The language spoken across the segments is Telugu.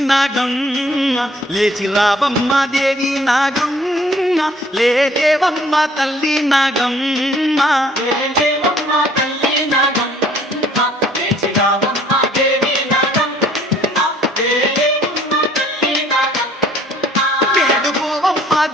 నాగమ్మ లేచి రావమ్మ దేవి నాగమ్మ లేదేవమ్మ తల్లి నాగమ్మ.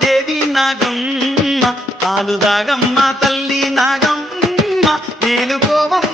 దేవి నాగమ్మ పాలు దాగమ్మ తల్లి నాగమ్మ వేలుకోవమ్మ దేవి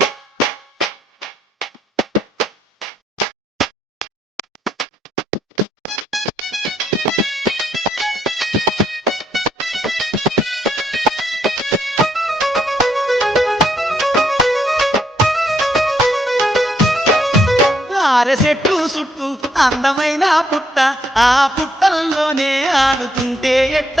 ఆ పుట్టల్లోనే ఆడుతుంటే ఎట్ట?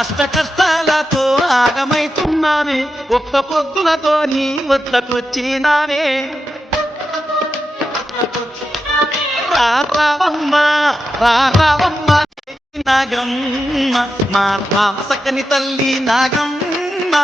అష్ట కష్టాలతో ఆగమైతున్నానే ఒక్క పొద్దులతోని వద్దకొచ్చినానే రావమ్మ రావమ్మ నాగమ్మ మా సక్కని తల్లి నాగమ్మ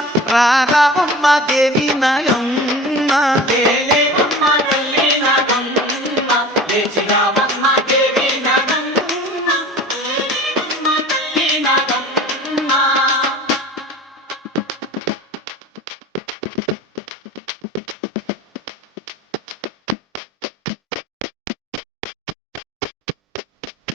రావమ్మ దేవి నాగమ్మ.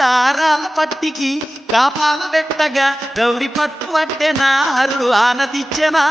గారాల పట్టికి కాపాల పెట్టగా గౌరి పట్టు పట్టెనా అరుడు ఆనదిచ్చెనా?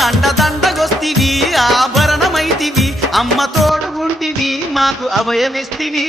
అండదండగొస్తివి ఆభరణమైతివి అమ్మ తోడుగుంటివి మాకు అభయమిస్తివి.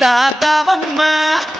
తాతావమ్మ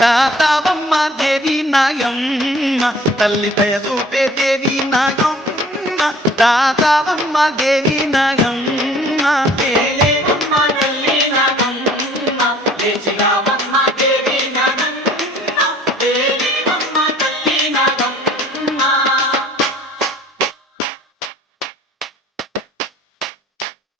తాతావమ్మ దేవి నాగమ్మ తల్లి దయదూపే దేవి నాగమ్మ తాతావమ్మ దేవి నాగ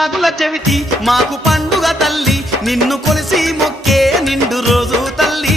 నీ నాగుల చెవిటి మాకు పండుగ తల్లి. నిన్ను కొలిసి మొక్కే నిండు రోజు తల్లి.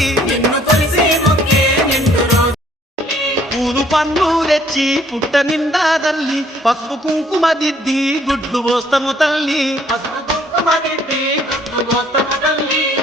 పూలు పండ్లు తెచ్చి పుట్ట నిండా తల్లి. పసుపు కుంకుమ దిద్ది గుడ్లు పోస్తాము తల్లి.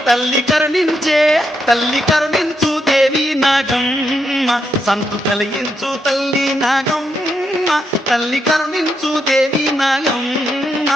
తల్లి కరుణించే తల్లి కరుణించు దేవి నాగమ్మ. సంతు కలిగించు తల్లి నాగమ్మ. తల్లి కరుణించు దేవి నాగమ్మ.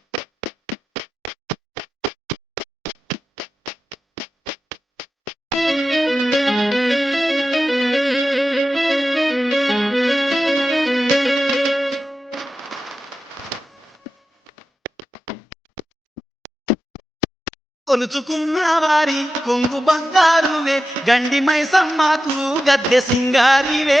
కొలుచుకున్న వారి కొంగు బంగారువే గండి మైసమ్మకు గద్దె సింగారివే.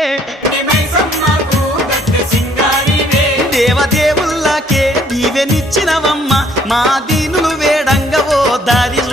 దేవదేవుల్లాకే దీవెనిచ్చినవమ్మ మా దీనులు వేడంగ ఓ దారి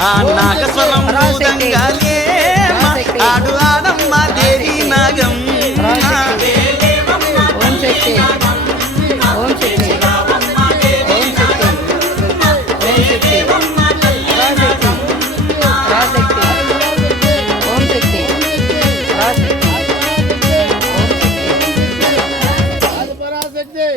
ఆ నాగస్వరం ఆడు ఆడమ్మ దేవి నాగమ్మ ఓం శక్తి ఓం శక్తి.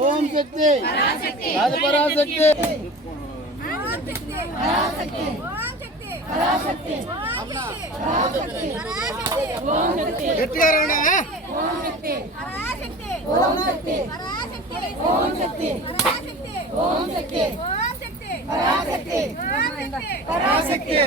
ఓం శక్తి ఆది పరాశక్తి గట్టిగా రండి పరాశక్తి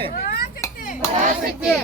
పరాశక్తి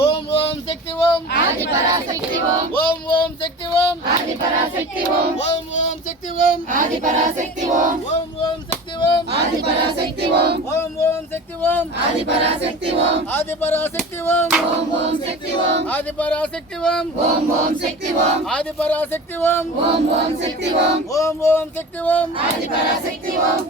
ఓం ఓం శక్తి ఓం ఆది పరాశక్తి ఓం ఓం ఓం శక్తి ఓం ఆది పరాశక్తి ఓం ఓం ఓం శక్తి ఓం ఆది சக்தி ஓம். ஓம் ஓம் சக்தி ஓம். ஆதிபராசக்தி ஓம். ஓம் ஓம் சக்தி ஓம் ஆதி பராசக்தி ஓம் ஓம் ஓம் சக்தி ஓம் ஆதி பராசக்தி ஓம் ஆதி பராசக்தி ஓம் ஓம் ஓம் சக்தி ஓம் ஆதி பராசக்தி ஓம் ஓம் ஓம் சக்தி ஓம் ஆதி பராசக்தி ஓம் ஓம் ஓம் சக்தி ஓம் ஓம் ஓம் சக்தி ஓம் ஆதி பராசக்தி ஓம்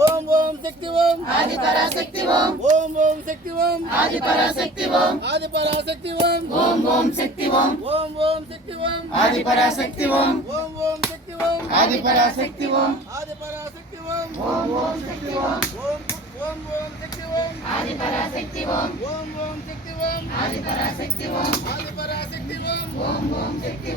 ஓம் ஓம் சக்தி ஓம் ஆதி பராசக்தி ஓம் ஓம் ஓம் சக்தி ஓம் ஆதி பராசக்தி ஓம் ஆதி பராசக்தி ஓம் ஓம் ஓம் சக்தி ஓம் ஓம் ஓம் சக்தி ஓம் ஆதி பராசக்தி ஓம் ஓம் ஓம் சக்தி ఓం ఆది పరాశక్తి ఓం ఆది పరాశక్తి ఓం ఓం ఓం శక్తి ఓం ఓం ఓం ఓం శక్తి ఓం ఆది పరాశక్తి ఓం ఓం ఓం శక్తి ఓం ఆది పరాశక్తి ఓం ఆది పరాశక్తి ఓం ఓం ఓం శక్తి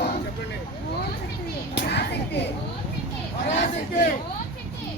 ఓం చెప్పండి ఓం శక్తి పరాశక్తి పరాశక్తి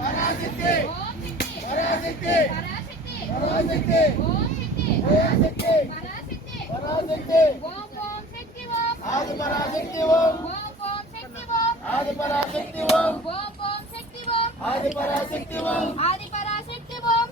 పరాశక్తి పరాశక్తి పరాశక్తి పరాశక్తి పరాశక్తి ఆది పరాశక్తి ఓం ఆది పరాశక్తి ఓం ఆది పరాశక్తి ఓం ఆది పరాశక్తి ఓం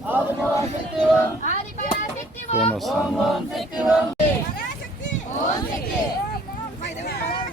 ఓం ఓం శక్తి ఓం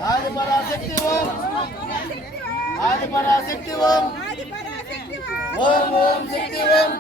ఆది పరాశక్తి ఓం ఆది పరాశక్తి ఓం ఓం ఓం శక్తి ఓం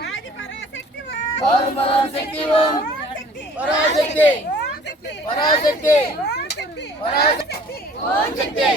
ఆది పరాశక్తి ఓం పరాశక్తి పరాశక్తి పరాశక్తి ఓం శక్తి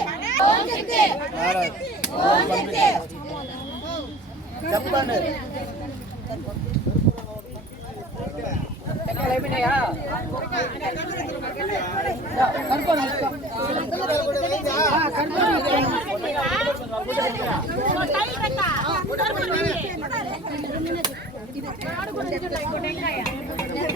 చెప్పండి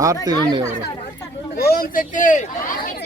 ఆర్తి రెండు ఎవరు ఓం శక్తి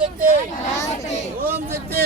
शक्ति। ओम शक्ति।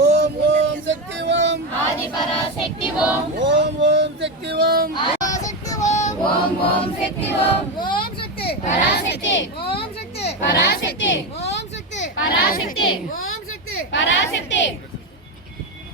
ओम ओम शक्ति ओम। आदि पराशक्ति ओम ओम ओम शक्ति ओम शक्ति ओम। ओम ओम शक्ति ओम। ओम शक्ति। पराशक्ति। ओम शक्ति। पराशक्ति। ओम शक्ति। पराशक्ति। ओम शक्ति। पराशक्ति।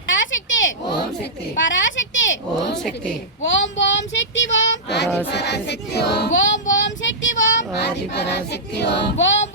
पराशक्ति। ओम शक्ति। पराशक्ति। ओम शक्ति। ओम ओम शक्ति ओम। आदि पराशक्ति ओम। ओम ओम शक्ति ओम। आदि पराशक्ति ओम। ओम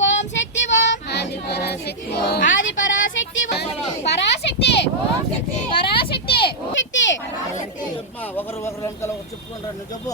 ఆది பராசக்தி பராசక్తి பராசక్తి శక్తి ఒకరు ఒకరు అంతలో చెప్పుకుంటారు నువ్వు చెప్పు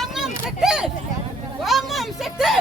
ఓం శక్తి ఓం శక్తి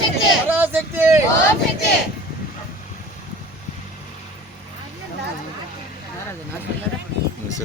பராசக்தி பராசக்தி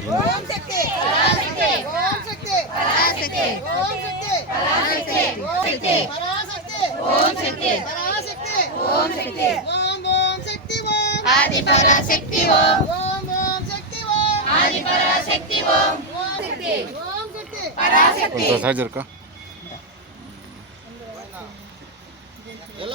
ஓம் சக்தி பராசக்தி ஓம் சக்தி பராசக்தி ஓம் சக்தி பராசக்தி ஓம் சக்தி பராசக்தி ஓம் சக்தி பராசக்தி ஓம் சக்தி ஓம் ஓம் சக்தி ஓம் ஆதி பராசக்தி ஓம் ஓம் ஓம் சக்தி ஓம் ஆதி பராசக்தி ஓம் ஓம் சக்தி ஓம் சக்தி பராசக்தி 50000 का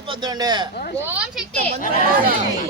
వెళ్ళిపోద్దండి ఓం శక్తి.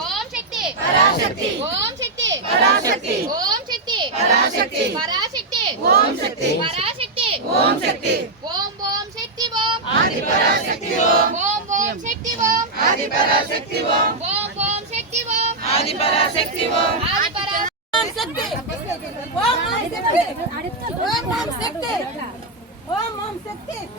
ఓం శక్తి. పరాశక్తి. ఓం శక్తి. పరాశక్తి. ఓం శక్తి. పరాశక్తి. పరాశక్తి. ఓం శక్తి. పరాశక్తి. ఓం శక్తి. ఓం ఓం శక్తి ఓం. ఆది పరాశక్తి ఓం. ఓం ఓం శక్తి ఓం. ఆది పరాశక్తి ఓం. ఓం ఓం శక్తి ఓం. ఆది పరాశక్తి ఓం. ఆది పరాశక్తి.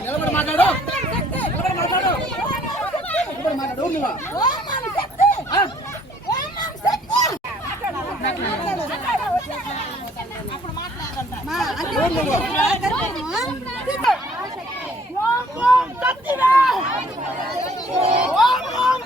నిలబడి మాట్లాడు నిలబడి మాట్లాడు నిలబడి మాట్లాడు నువ్వు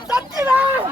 కర్పూరం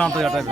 అంత అటాక్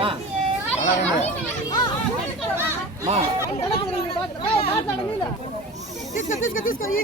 తీసుకో తీసుకో తీసుకో ఈ.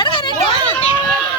ఇట్లా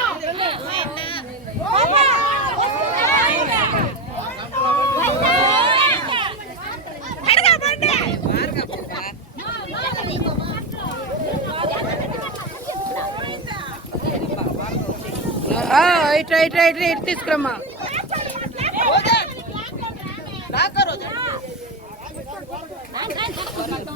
ఇట్లా ఇట్లా ఇటు తీసుకురమ్మా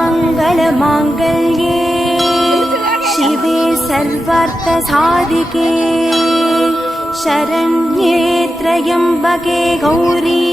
மङ्गल माङ्गल्ये शिवे सर्वार्थसाधिके शरण्ये त्र्यम्बके गौरी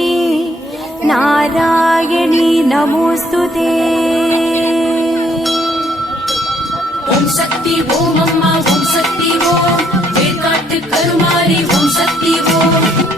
नारायणी नमोऽस्तु ते ॐ शक्ति ॐ अम्मा ॐ शक्ति ॐ वेकाट् करुमारी ॐ शक्ति ॐ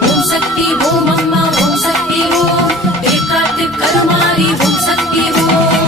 ॐ शक्ति ॐ अम्मा ॐ शक्ति ॐ वेकाट् करुमारी ॐ शक्ति ॐ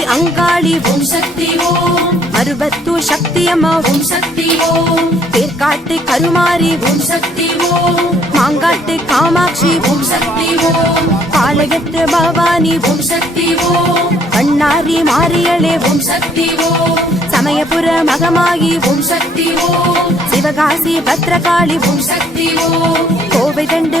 மலையனூர் அங்காளி ஓம் சக்தி ஓம். மருவத்தூர் சக்தியம்மா ஓம். சக்தி ஓம். தேர்காட்டு கருமாரி ஓம். சக்தி ஓம். மாங்காட்டு காமாட்சி ஓம். சக்தி ஓம். பாளையத்து பவானி ஓம். சக்தி ஓம். பண்ணாரி மாரியளே ஓம். சக்தி ஓம். சமயபுர மகமாகி ஓம் சக்தி ஓம். காசி பத்ரகாளி ஓம் சக்தி ஓம் கோவை தண்டு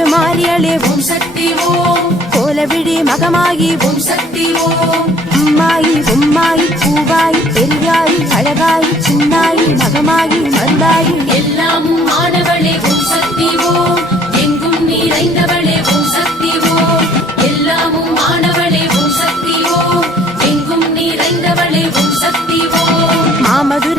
மாரியளே ஓம் சக்தி ஓம் கோலவிழி மகமாகி ஓம் சக்தி ஓம் உம்மாயி உம்மாயி பூவாயி பெரியாயி அழகாயி சின்னாயி மகமாகி மருந்தாயி எல்லாமும் ஆனவளே ஓம் சக்தி ஓம் எங்கும் நிறைந்தவள்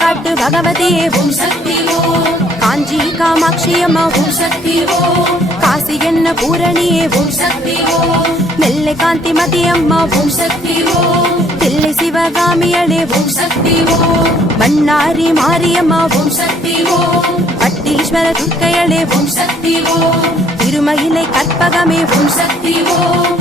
காட்டு பகவதியே ஓம் சக்தி ஓம் காஞ்சி காமாட்சி அம்மா ஓம் சக்தி ஓம் காசி என்ன பூரணியே ஓம் சக்தி ஓம் நெல்லை காந்தி மதி அம்மா ஓம் சக்தி ஓம் தில்லை சிவகாமியளே ஓம் சக்தி ஓம் பண்ணாரி மாரியம்மா ஓம் சக்தி ஓம் பட்டீஸ்வர துர்க்கையளே ஓம் சக்தி ஓம் திருமயிலை கற்பகமே ஓம் சக்தி ஓம்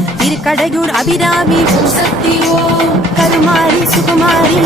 திருக்கடையூர் அபிராமி ஓம் சக்தி ஓம் கருமாரி சுகுமாரி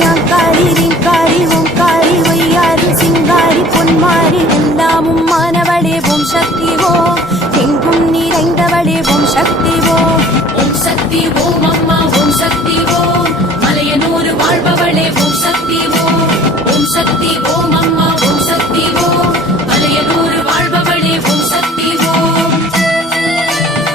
சக்தி ஓம் எங்கும் நிறைந்தவளே ஓம் சக்தி ஓம் ஓம் சக்தி ஓம்